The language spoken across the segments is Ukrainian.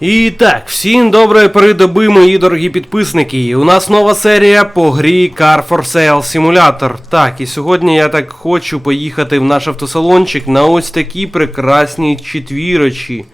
І так, всім доброї пори доби, мої дорогі підписники. У нас нова серія по грі Car for Sale Simulator. Так, і сьогодні я так хочу поїхати в наш автосалончик на ось такі прекрасні четвірочі.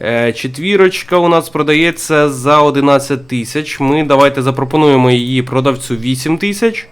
Е, четвірочка у нас продається за 11 тисяч. Ми давайте запропонуємо її продавцю 8 тисяч.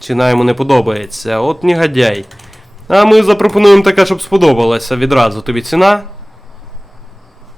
Ціна йому не подобається. От негодяй. А ми запропонуємо така, щоб сподобалася відразу. Тобі ціна?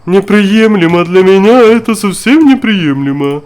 Неприємлемо для мене, це зовсім неприємлемо.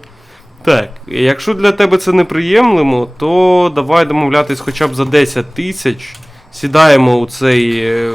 Так, якщо для тебе це неприємлемо, то давай домовлятись хоча б за 10 тисяч. Сідаємо у цей е,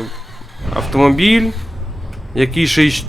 автомобіль, який ще й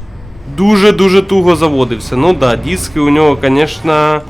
дуже-дуже туго заводився. Ну да, диски у нього, звісно,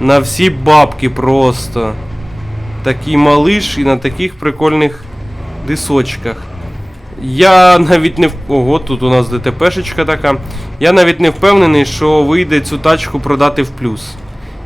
на всі бабки просто. Такий малиш і на таких прикольних дисочках. Я навіть не Ого, тут у нас ДТПшечка така. Я навіть не впевнений, що вийде цю тачку продати в плюс.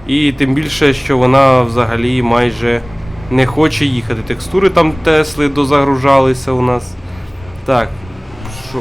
І тим більше, що вона взагалі майже не хоче їхати. Текстури там Тесли дозагружалися у нас. Так, що,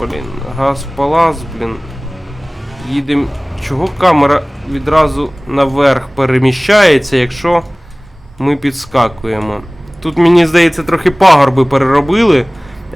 блін, газ палас, блін. Їдемо. Чого камера відразу наверх переміщається, якщо ми підскакуємо? Тут, мені здається, трохи пагорби переробили.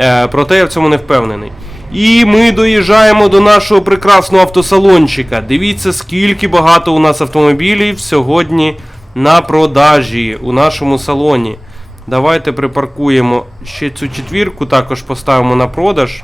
Е, проте я в цьому не впевнений. І ми доїжджаємо до нашого прекрасного автосалончика. Дивіться, скільки багато у нас автомобілів сьогодні на продажі у нашому салоні. Давайте припаркуємо ще цю четвірку, також поставимо на продаж.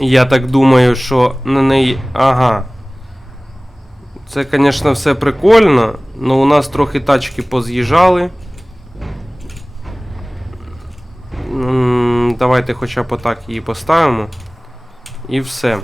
Я так думаю, що на неї. Ага. Це, звісно, все прикольно, але у нас трохи тачки поз'їжджали. Давайте хоча б отак її поставимо. І все.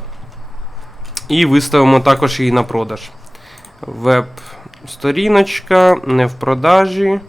І виставимо також її на продаж. Веб-сторіночка, не в продажі.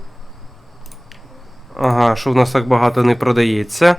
Ага, що в нас так багато не продається.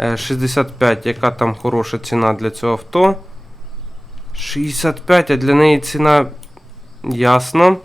Е, 65, яка там хороша ціна для цього авто. 65, а для неї ціна ясно.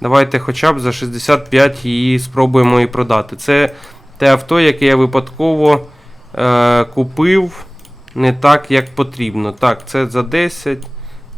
Давайте хоча б за 65 її спробуємо і продати. Це те авто, яке я випадково е, купив не так, як потрібно. Так, це за 10,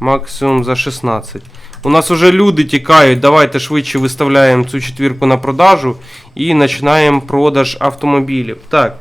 максимум за 16. У нас вже люди тікають. Давайте швидше виставляємо цю четвірку на продажу і починаємо продаж автомобілів. Так.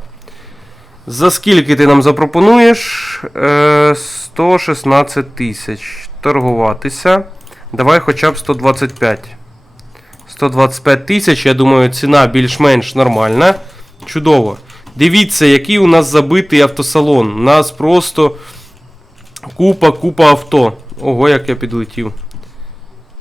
За скільки ти нам запропонуєш? Е, 116 тисяч. Торгуватися. Давай хоча б 125. 125 тисяч, я думаю, ціна більш-менш нормальна. Чудово. Дивіться, який у нас забитий автосалон. У нас просто купа-купа авто. Ого, як я підлетів.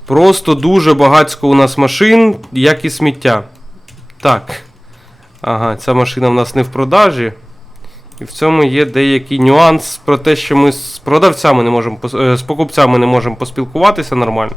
Просто дуже багатько у нас машин, як і сміття. Так. Ага, ця машина в нас не в продажі. І в цьому є деякий нюанс про те, що ми з продавцями не можемо е, з покупцями не можемо поспілкуватися нормально.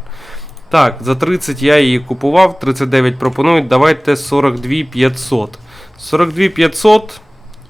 Так, за 30 я її купував, 39 пропонують. Давайте 42 500. 42 500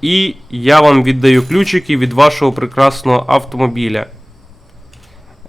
і я вам віддаю ключики від вашого прекрасного автомобіля.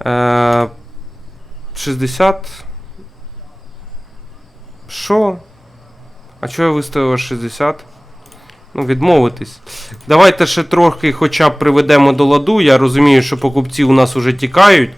Е, 60. Що? А чого я виставив 60? Ну, відмовитись. Давайте ще трохи хоча б приведемо до ладу. Я розумію, що покупці у нас уже тікають,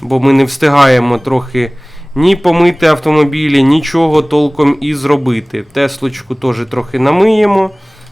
бо ми не встигаємо трохи ні помити автомобілі, нічого толком і зробити. Теслочку теж трохи намиємо.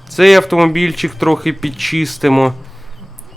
Цей автомобільчик трохи підчистимо,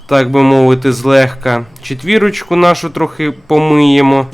так би мовити, злегка. Четвірочку нашу трохи помиємо.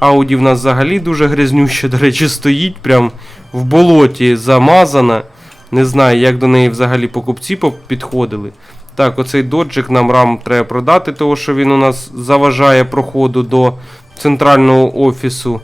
Ауді в нас взагалі дуже грязнюща, до речі, стоїть прям в болоті замазана. Не знаю, як до неї взагалі покупці підходили. Так, оцей доджик нам рам треба продати, тому що він у нас заважає проходу до центрального офісу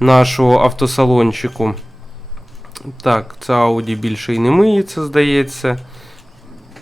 нашого автосалончику. Так, ця Audi більше і не миється, здається.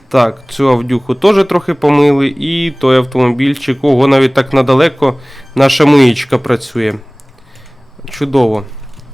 Так, цю авдюху теж трохи помили. І той автомобільчик, ого, навіть так надалеко наша миєчка працює. Чудово.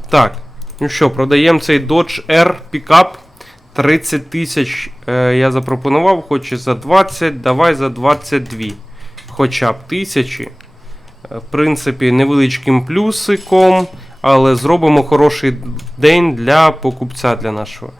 Так, ну що, продаємо цей Dodge R Pickup. 30 тисяч е, я запропонував, хоч і за 20, давай за 22. Хоча б тисячі. В принципі, невеличким плюсиком, але зробимо хороший день для покупця для нашого.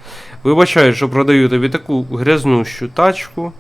Вибачаю, що продаю тобі таку грязнущу тачку.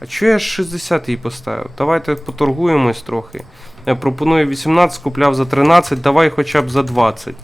А чого я 60 її поставив? Давайте поторгуємось трохи. Я пропоную 18, купляв за 13, давай хоча б за 20.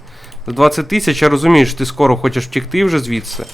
За 20 тисяч, я розумію, що ти скоро хочеш втікти вже звідси.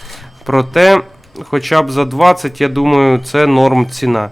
Проте, хоча б за 20, я думаю, це норм ціна.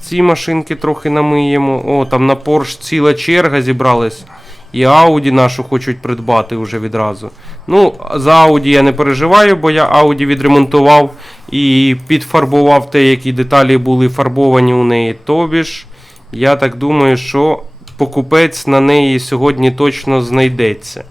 Ці машинки трохи намиємо. О, там на Porsche ціла черга зібралась. І Audi нашу хочуть придбати вже відразу. Ну, за Audi я не переживаю, бо я Audi відремонтував і підфарбував те, які деталі були фарбовані у неї. Тобі ж, я так думаю, що покупець на неї сьогодні точно знайдеться.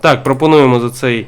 Так, пропонуємо за цей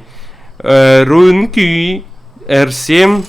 е, Руінки R7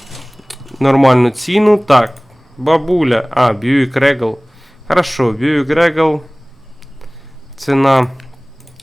нормальну ціну. Так, бабуля. А, Buick Regal. Хорошо, Buick Regal. Ціна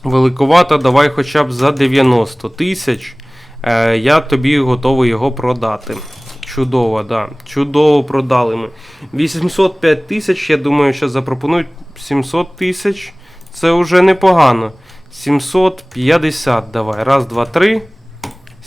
великовата. Давай хоча б за 90 тисяч. Е, я тобі готовий його продати. Чудово, да. Чудово продали ми. 805 тисяч, я думаю, що запропонують 700 тисяч. Це вже непогано. 750 давай. Раз, два, три.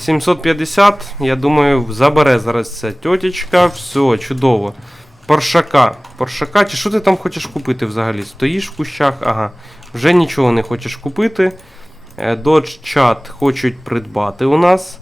750, я думаю, забере зараз ця тьотечка. Все, чудово. Поршака. Поршака, чи що ти там хочеш купити взагалі? Стоїш в кущах, ага. Вже нічого не хочеш купити. Е, Dodge Chat хочуть придбати у нас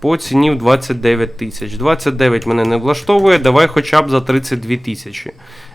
по ціні в 29 тисяч. 29 мене не влаштовує, давай хоча б за 32 тисячі.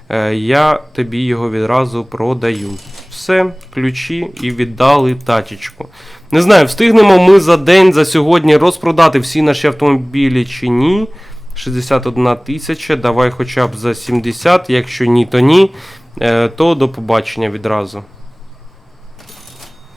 Е, Я тобі його відразу продаю. Все, ключі і віддали тачечку. Не знаю, встигнемо ми за день, за сьогодні розпродати всі наші автомобілі чи ні. 61 тисяча, давай хоча б за 70, якщо ні, то ні, Е, то до побачення відразу.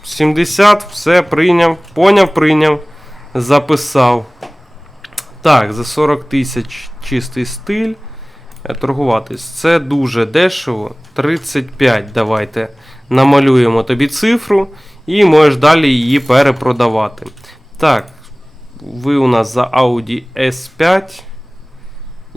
70, все, прийняв, поняв, прийняв, записав. Так, за 40 тисяч чистий стиль. Е, Торгуватись. Це дуже дешево. 35 давайте намалюємо тобі цифру і можеш далі її перепродавати. Так, ви у нас за Audi S5.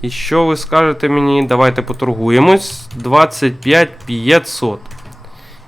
І що ви скажете мені? Давайте поторгуємось. 25 500.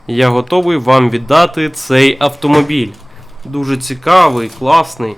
Я готовий вам віддати цей автомобіль. Дуже цікавий, класний.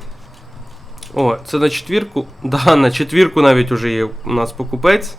О, це на четвірку? Да, на четвірку навіть уже є у нас покупець.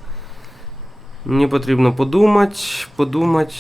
Мені потрібно подумати, подумати.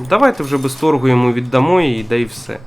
Давайте вже без торгу йому віддамо її, да і все.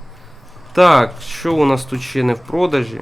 Так, що у нас тут ще не в продажі?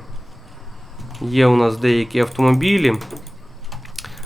Є у нас деякі автомобілі.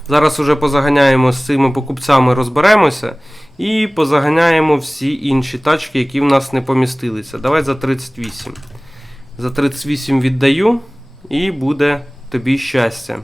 Зараз уже позаганяємо з цими покупцями, розберемося. І позаганяємо всі інші тачки, які в нас не помістилися. Давай за 38. За 38 віддаю. І буде тобі щастя.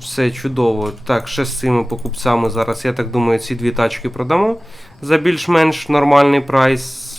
Все чудово. Так, ще з цими покупцями зараз, я так думаю, ці дві тачки продамо. За більш-менш нормальний прайс.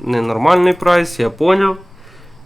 Не нормальний прайс, я поняв.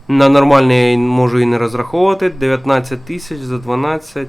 На нормальний я можу і не розраховувати. 19 тисяч за 12.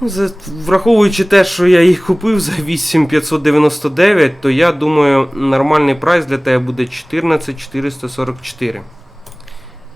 Ну, За, враховуючи те, що я їх купив за 8599, то я думаю, нормальний прайс для тебе буде 14444.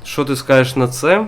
Що ти скажеш на це?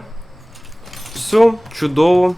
Все, чудово.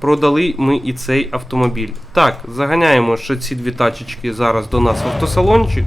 Продали ми і цей автомобіль. Так, заганяємо ще ці дві тачечки зараз до нас в автосалончик.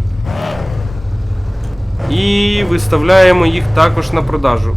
І виставляємо їх також на продажу.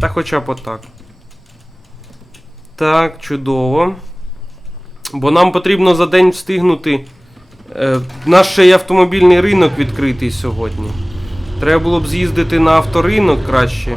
Та хоча б отак. Так, чудово. Бо нам потрібно за день встигнути. Е, наш ще й автомобільний ринок відкритий сьогодні. Треба було б з'їздити на авторинок краще.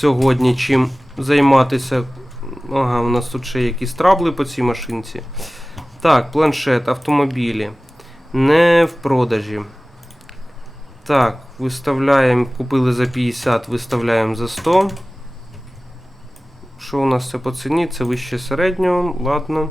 Сьогодні, чим займатися. Ага, у нас тут ще якісь трабли по цій машинці. Так, планшет, автомобілі. Не в продажі. Так, виставляємо. Купили за 50, виставляємо за 100. Що у нас це по ціні? Це вище середнього. Ладно.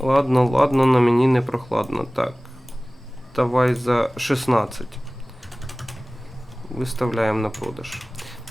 Ладно, ладно, на мені не прохладно. Так. Давай за 16. Виставляємо на продаж.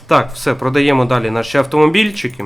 Так, все, продаємо далі наші автомобільчики.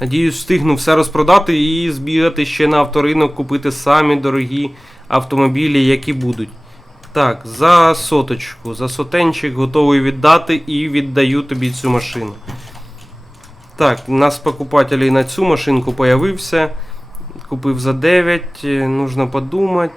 Надіюсь, встигну все розпродати і збігати ще на авторинок, купити самі дорогі автомобілі, які будуть. Так, за соточку, за сотенчик готовий віддати і віддаю тобі цю машину. Так, у нас покупатель на цю машинку появився. Купив за 9, е, нужно подумати.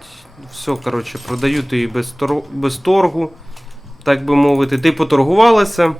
Все, коротше, продаю без, без торгу, так би мовити. Ти поторгувалася.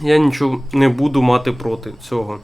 Я нічого не буду мати проти цього.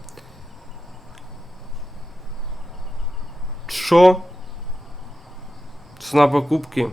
Що? Ціна покупки?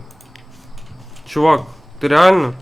Чувак, ти реально?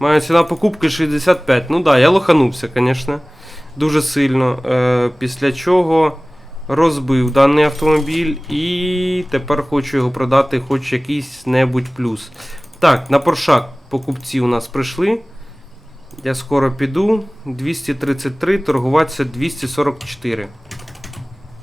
Моя ціна покупки 65. Ну да, я лоханувся, звісно. Дуже сильно. Е, після чого розбив даний автомобіль і тепер хочу його продати хоч якийсь небудь плюс. Так, на Поршак покупці у нас прийшли. Я скоро піду. 233, торгуватися 244.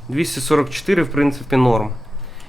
244, в принципі, норм.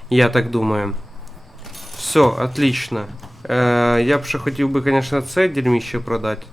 Я так думаю. Все, отлично. Е, я б ще хотів би, звісно, це дерьміще продати.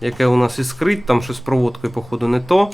Яке у нас іскрить, там щось з проводкою, походу, не то.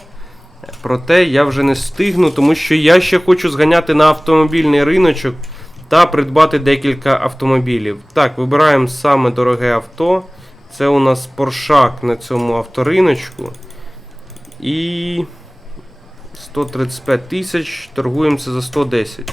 Проте я вже не встигну, тому що я ще хочу зганяти на автомобільний риночок та придбати декілька автомобілів. Так, вибираємо саме дороге авто. Це у нас Поршак на цьому авториночку. І 135 тисяч. Торгуємося за 110.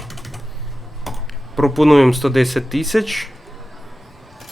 Пропонуємо 110 тисяч.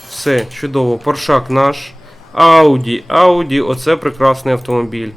Все, чудово. Поршак наш. Audi, Audi, оце прекрасний автомобіль.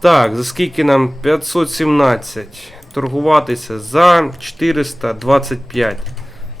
Так, за скільки нам 517 торгуватися за 425.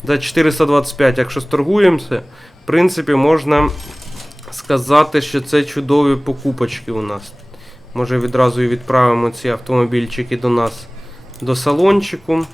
За 425, якщо сторгуємося, в принципі, можна сказати, що це чудові покупочки у нас. Може відразу і відправимо ці автомобільчики до нас до салончику.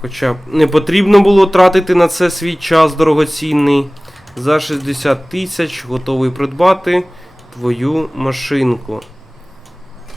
Хоча не потрібно було тратити на це свій час дорогоцінний. За 60 тисяч готовий придбати твою машинку.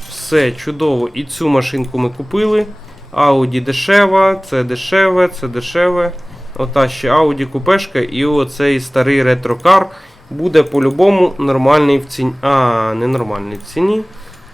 Все, чудово. І цю машинку ми купили. Audi дешева, це дешеве, це дешеве. Ота ще Audi купешка і оцей старий ретрокар буде по-любому нормальний в ціні. А, не нормальний в ціні.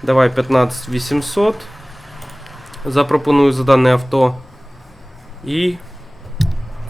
Давай 15800. Запропоную за дане авто. І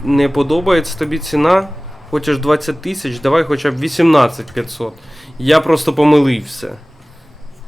не подобається тобі ціна. Хочеш 20 тисяч, давай хоча б 18500. Я просто помилився.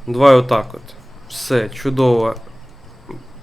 Давай отак от. Все, чудова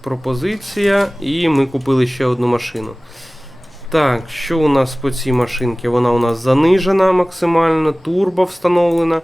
пропозиція. І ми купили ще одну машину. Так, що у нас по цій машинці? Вона у нас занижена максимально, турбо встановлена.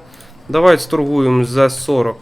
Давай сторгуємо за 40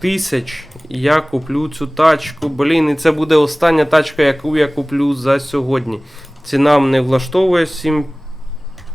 тисяч. Я куплю цю тачку. Блін, і це буде остання тачка, яку я куплю за сьогодні. Ціна мене влаштовує 7.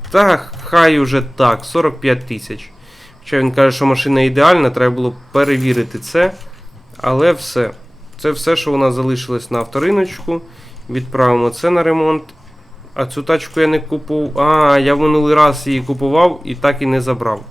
Так, хай уже так, 45 тисяч. Хоча він каже, що машина ідеальна, треба було перевірити це. Але все. Це все, що у нас залишилось на авториночку. Відправимо це на ремонт. А цю тачку я не купував. А, я минулий раз її купував і так і не забрав.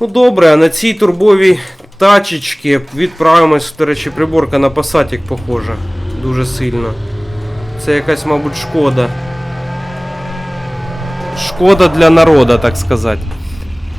Ну добре, а на цій турбовій тачечці відправимось, до речі, приборка на Passat похожа. Дуже сильно. Це якась, мабуть, шкода. Шкода для народа, так сказати.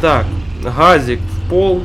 Так, газик в пол.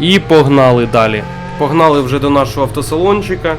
І погнали далі. Погнали вже до нашого автосалончика.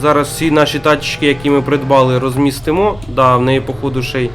Зараз всі наші тачки, які ми придбали, розмістимо. Да, в неї, походу, ще й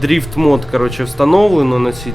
дріфт мод коротше, встановлено на ці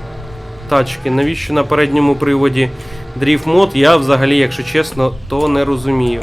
тачки. Навіщо на передньому приводі дріфт мод, я взагалі, якщо чесно, то не розумію.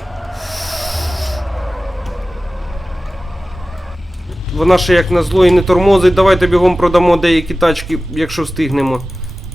Вона ще як на зло і не тормозить. Давайте бігом продамо деякі тачки, якщо встигнемо.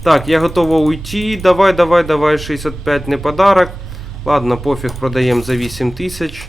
Так, я готова уйти. Давай, давай, давай, 65 не подарок. Ладно, пофіг, продаємо за 8 тисяч.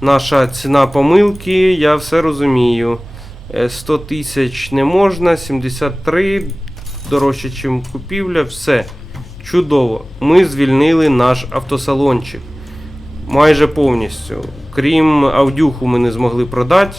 Наша ціна помилки, я все розумію. Е, 100 тисяч не можна, 73 дорожче, ніж купівля. Все. Чудово. Ми звільнили наш автосалончик. Майже повністю. Крім аудюху, ми не змогли продати.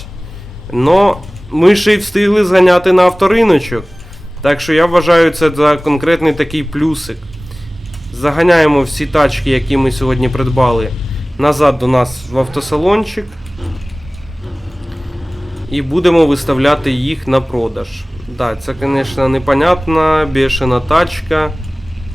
Но ми ще й встигли зганяти на авториночок. Так що я вважаю це за конкретний такий плюсик. Заганяємо всі тачки, які ми сьогодні придбали, назад до нас в автосалончик. І будемо виставляти їх на продаж. Да, це, звісно, непонятна, бешена тачка.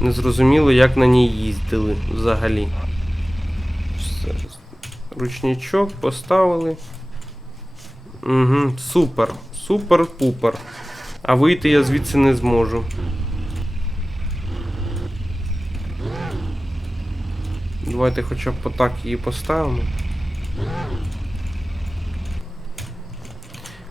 Незрозуміло, як на ній їздили взагалі. Ручничок поставили. Угу, супер. Супер-пупер. А вийти я звідси не зможу. Давайте хоча б отак її поставимо.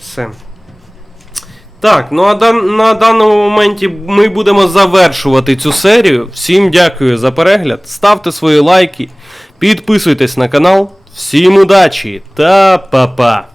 Все. Так, ну а на даному моменті ми будемо завершувати цю серію. Всім дякую за перегляд. Ставте свої лайки, підписуйтесь на канал. Всім удачі та па-па!